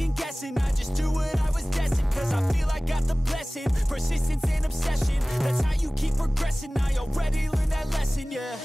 second guessing, I just do what I was destined Cause I feel I got the blessing, persistence and obsession That's how you keep progressing, I already learned that lesson, yeah.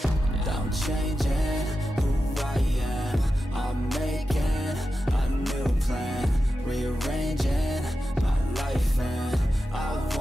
I'm changing who I am. I'm making a new plan. Rearranging my life and I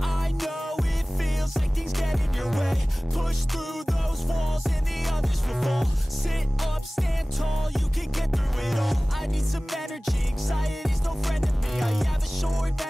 I know it feels like things get in your way. Push through those walls and the others will fall. Sit up, stand tall, you can get through it all. I need some energy, anxiety's no friend to me. I have a short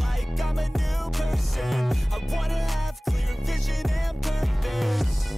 like I'm a new person. I wanna have clear vision and purpose.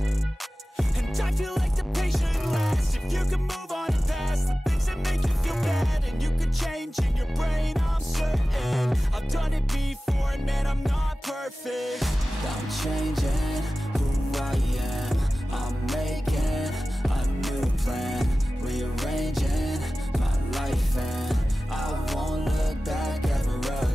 And I feel like the patient shouldn't last. If you can move on and past The things that make you feel bad And you can change in your brain, I'm certain. I've done it before and man, I'm not perfect. I'm changing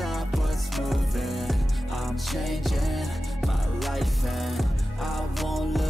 stop what's moving. I'm changing my life and I won't look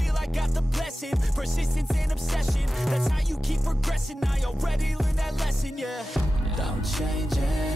feel I got the blessing, persistence and obsession. That's how you keep progressing, I already learned that lesson, yeah. I'm changing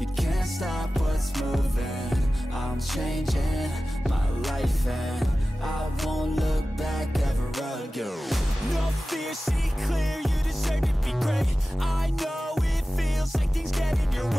You can't stop what's moving. I'm changing my life and I won't look back ever again. No fear, see clear, you deserve to be great. I know it feels like things get in your way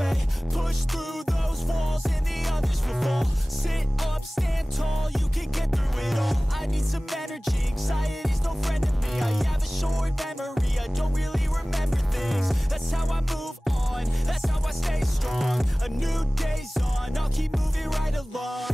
A new day's on, I'll keep moving right along.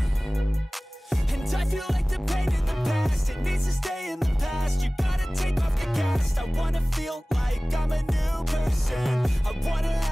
And I feel like the pain in the past. It needs to stay in the past. You gotta take off the cast. I wanna feel like I'm a new person. I wanna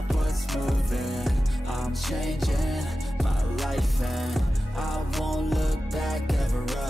stop what's moving. I'm changing my life and I won't look back ever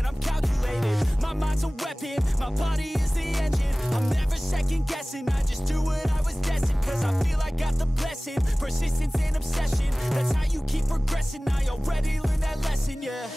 my body is the engine. I'm never second guessing, I just do what I was destined Cause I feel I got the blessing, persistence and obsession That's how you keep progressing, I already learned that lesson, yeah.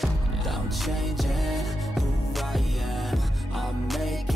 I'm changing who I am. I'm making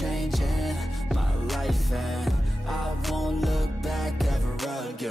changing my life, and I won't look back ever again.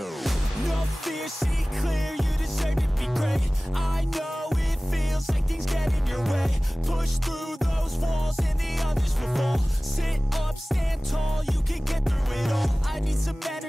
No fear, see clear, you deserve to be great. I know it feels like things get in your way. Push through those walls and the others will fall. Sit up, stand tall, you can get through it all. I need some energy,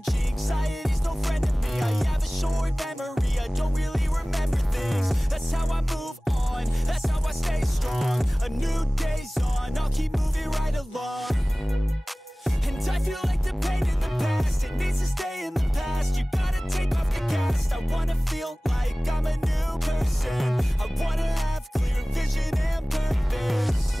wanna feel like I'm a new person. I wanna have clear vision and purpose.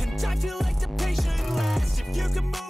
And I feel like the pain shouldn't If you can move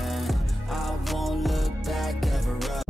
life, I won't look back ever again.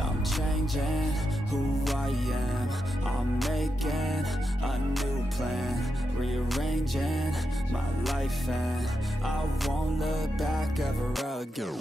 I'm changing who I am. I'm making a new plan, rearranging my life, and I won't look back ever again.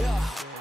Yeah.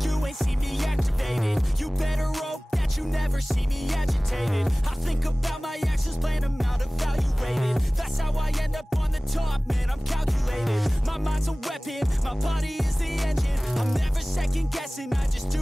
You ain't see me activated You better hope that you never see me agitated. I think about my actions, plan them out, evaluated That's how I end up on the top, man, I'm calculated. My mind's a weapon, my body is the engine. I'm never second guessing, I just do